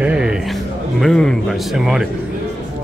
Okay, Moon by Simaudio.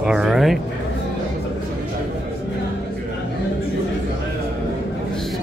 All right.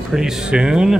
Pretty soon,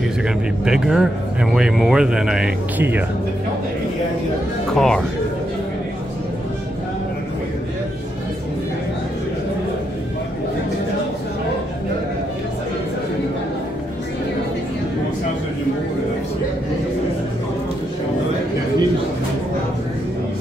these are going to be bigger and way more than a Kia car.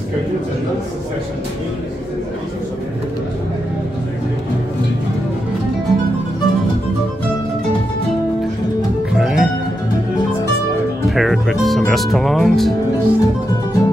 Okay. Paired with some Estelons.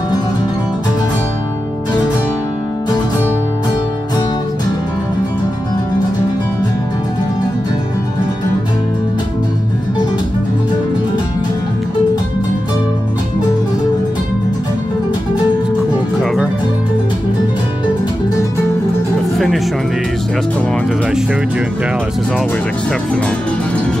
Finish on these Estelons, as I showed you in Dallas, is always exceptional.